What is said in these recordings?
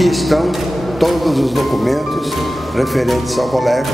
Aqui estão todos os documentos referentes ao colégio,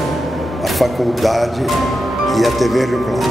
à faculdade e à TV Rio Claro.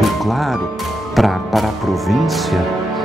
Rio Claro, pra, para a província,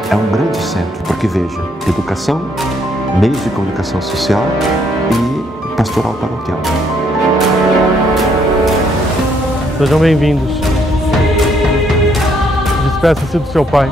é um grande centro, porque veja, educação, meios de comunicação social e pastoral paroquial. Sejam bem-vindos. Despeça-se do seu pai.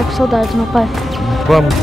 Ficar com saudades, meu pai. Vamos.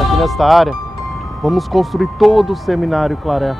Aqui nesta área, vamos construir todo o seminário Claré.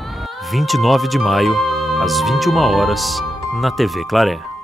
29 de maio, às 21 horas, na TV Claré.